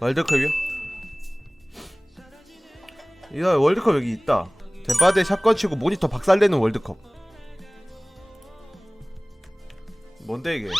월드컵이요? 이거 월드컵 여기 있다. 대바대 샷건 치고 모니터 박살내는 월드컵. 뭔데 이게?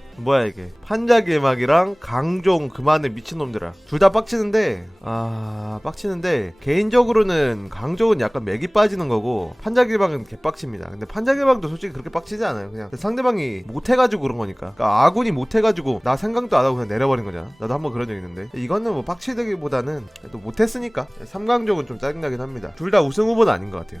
뭐야 이게? 판자길막이랑 강종 그만의 미친놈들아. 둘 다 빡치는데 아 빡치는데 개인적으로는 강종은 약간 맥이 빠지는 거고 판자길막은 개빡칩니다. 근데 판자길막도 솔직히 그렇게 빡치지 않아요. 그냥 상대방이 못해가지고 그런 거니까. 그러니까 아군이 못해가지고 나 생각도 안 하고 그냥 내려버린 거잖아. 나도 한번 그런 적 있는데 이거는 뭐 빡치다기보다는 또 못했으니까 삼강종은 좀 짜증나긴 합니다. 둘 다 우승 후보는 아닌 것 같아요.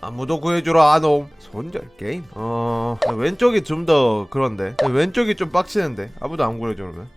아무도 구해주러 안옴. 손절 게임? 어 왼쪽이 좀 더 그런데. 왼쪽이 좀 빡치는데. 아무도 안 구해줘 그러면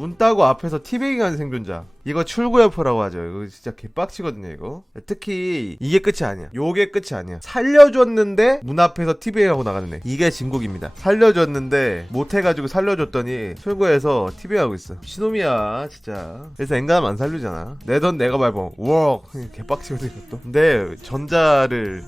문 따고 앞에서 티베깅 하는 생존자. 이거 출구여포라고 하죠. 이거 진짜 개빡치거든요 이거. 특히 이게 끝이 아니야. 요게 끝이 아니야. 살려줬는데 문 앞에서 티베깅 하고 나가는 애 이게 진국입니다. 살려줬는데 못해가지고 살려줬더니 출구에서 티베깅 하고 있어. 신놈이야 진짜. 그래서 엔간하면 안 살려잖아. 내 돈 내가 밟아. 우와 개빡치거든 이것도. 근데 전자를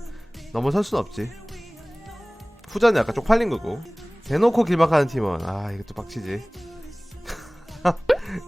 넘어설 순 없지. 후자는 약간 쪽팔린 거고. 대놓고 길막하는 팀원. 아 이것도 빡치지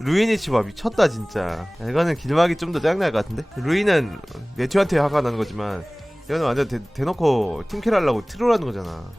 루이니치 봐 미쳤다 진짜. 이거는 길막이 좀 더 짜증날 것 같은데? 루이는 매튜한테 화가 나는 거지만 이거는 완전 대, 대놓고 팀킬 하려고 트롤하는 거잖아.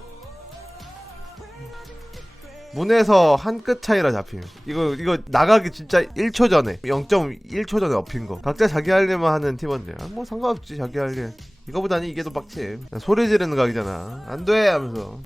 문에서 한 끗 차이라 잡힘. 이거 이거 나가기 진짜 1초 전에 0.1초 전에 엎힌 거. 각자 자기 할 일만 하는 팀원들. 아, 뭐 상관없지 자기 할일. 이거보다는 이게 더 빡침 소리 지르는 각이잖아. 안 돼 하면서.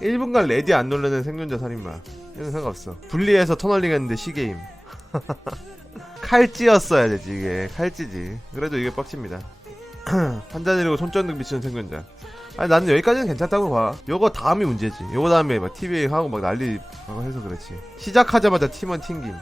1분간 레디 안 누르는 생존자 살인마. 이건 상관없어. 분리해서 터널링 했는데 시게임 칼찌였어야 되지 이게. 칼찌지. 그래도 이게 빡칩니다. 판자 내리고 손전등 비치는 생존자. 아니 나는 여기까지는 괜찮다고 봐. 요거 다음이 문제지. 요거 다음에 막 TV 하고 막 난리 하고 해서 그렇지. 시작하자마자 팀원 튕김.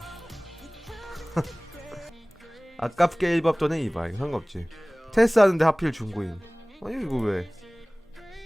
아깝게 1밥 또는 2바. 이거 상관없지. 테스트 하는데 하필 중고임 아니 이거 왜?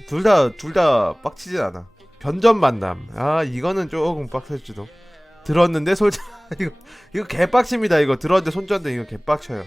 둘 다 둘 다 빡치진 않아. 변전 만남. 아 이거는 조금 빡셀지도. 들었는데 솔직 이거 이거 개빡칩니다 이거. 들었는데 손전등 이거 개빡쳐요.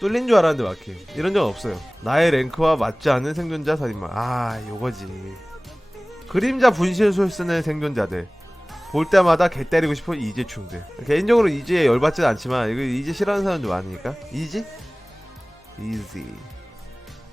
뚫린 줄 알았는데 막힘 이런 적 없어요. 나의 랭크와 맞지 않은 생존자 살인마. 아 요거지. 그림자 분신술 쓰는 생존자들. 볼 때마다 개 때리고 싶은 이지충들. 개인적으로 이지에 열받지는 않지만 이거 이지 싫어하는 사람도 많으니까. 이지? 이지.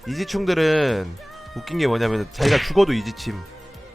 이지충들은 웃긴 게 뭐냐면 자기가 죽어도 이지침.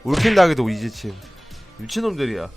올킬 당해도 이지침. 미친놈들이야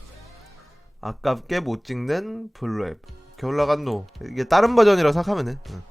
아깝게 못 찍는 블루앱. 겨울 나간 노. 이게 다른 버전이라고 생각하면은 응.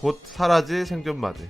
곧 사라질 생존마들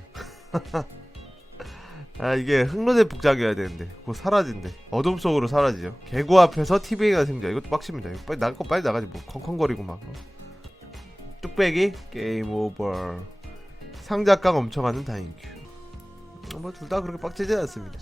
아 이게 흑로대 복작이어야 되는데. 곧 사라진대. 어둠 속으로 사라지죠. 개구 앞에서 TV가 생겨 이것도 빡칩니다. 이거 빨리 나갈 거 빨리 나가지. 뭐 컹컹거리고 막 어. 뚝배기? 게임 오버 상자깡 엄청 하는 다인큐. 뭐 둘 다 그렇게 빡치지 않습니다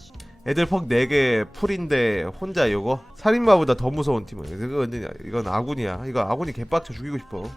애들 퍽 4개 풀인데 혼자 요거? 살인마보다 더 무서운 팀은. 이거 이건 아군이야. 이거 아군이 개빡쳐 죽이고 싶어.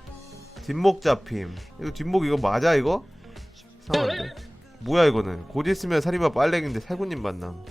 뒷목 잡힘. 이거 뒷목 이거 맞아 이거? 이상한데. 뭐야 이거는? 곧 있으면 살인마 빨랭인데 살구님 만남.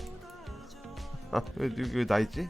아 여기, 나 있지?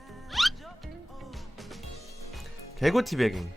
개구티 베깅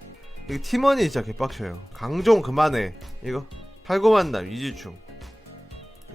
이거 팀원이 진짜 개빡쳐요. 강종 그만해. 이거? 팔고 만남 이지충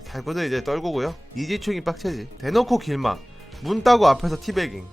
살구는 이제 떨구고요. 이지충이 빡치지. 대놓고 길막. 문 따고 앞에서 티베깅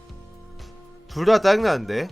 둘 다 짜증나는데.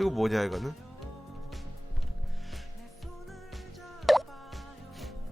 이거 뭐냐 이거는?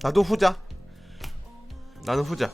나도 후자. 나는 후자.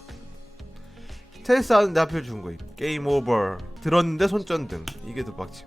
스텔스 하는데 하필 죽은 거임. 게임 오버 들었는데 손전등. 이게 더 빡치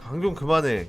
강종 그만해.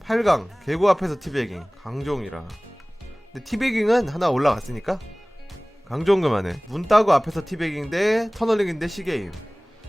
8강. 개구 앞에서 티베깅 강종이라. 근데 티베깅은 하나 올라갔으니까 강종 그만해 문 따고 앞에서 티베깅 대 터널링 대 시게임.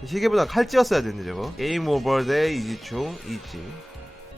시계보다 칼찌였어야 되는데 저거. 게임 오버 대 이지충 이지.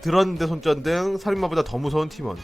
들었는데 손전등 살인마보다 더 무서운 팀원.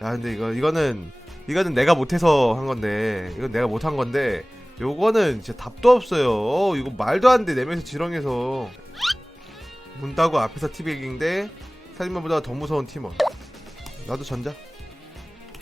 야 근데 이거 이거는 이거는 내가 못해서 한 건데 이건 내가 못한 건데 요거는 진짜 답도 없어요. 어, 이거 말도 안돼 네 명이서 지렁해서. 문 따고 앞에서 대 살인마보다 더 무서운 팀원. 나도 전자.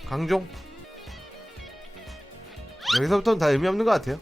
강종 여기서부터는 다 의미 없는 것 같아요.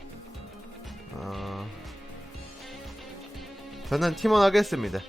어... 저는 팀원 하겠습니다.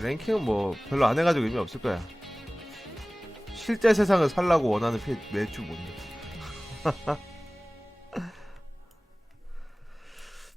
랭킹은 뭐 별로 안 해가지고 의미 없을 거야. 실제 세상을 살라고 원하는 피, 매주 뭔데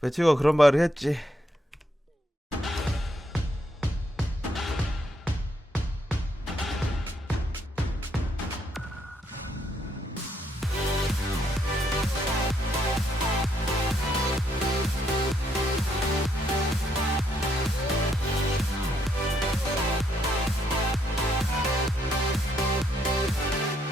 배치가 그런 말을 했지